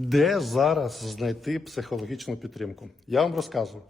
Де зараз знайти психологічну підтримку? Я вам розказую.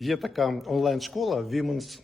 Є така онлайн-школа Women's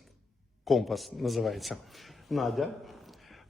Compass називається. Надя,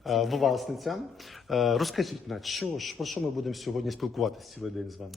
е, власниця. Е, Розкажіть, Надь, що ж, про що ми будемо сьогодні спілкуватися цілий день з вами?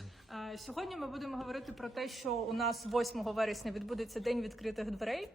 Е, Сьогодні ми будемо говорити про те, що у нас 8 вересня відбудеться день відкритих дверей.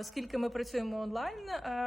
Оскільки ми працюємо онлайн,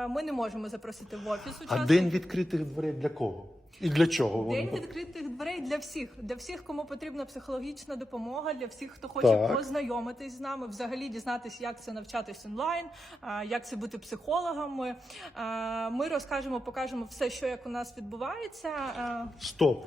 ми не можемо запросити в офіс А день відкритих дверей для кого? І для чого? День відкритих дверей для всіх, для всіх, кому потрібна психологічна допомога, для всіх, хто хоче Так. познайомитись з нами, взагалі дізнатися, як це навчатись онлайн, а, як це бути психологами. А, Ми розкажемо, покажемо все, що як у нас відбувається. А, Стоп.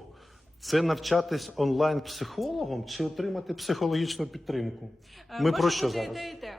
Це навчатись онлайн психологом чи отримати психологічну підтримку? Е, Ми може про що бути зараз? те, і те.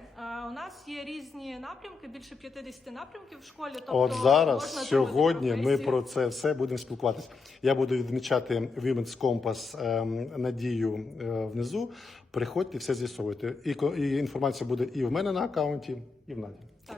У нас є різні напрямки, більше 50 напрямків в школі. Тобто От зараз, сьогодні, ми про це все будемо спілкуватися. Я буду відмічати Women's Compass ем, надію е, внизу. Приходьте, все з'ясовуйте. І, і інформація буде і в мене на аккаунті, і в Наді. Так.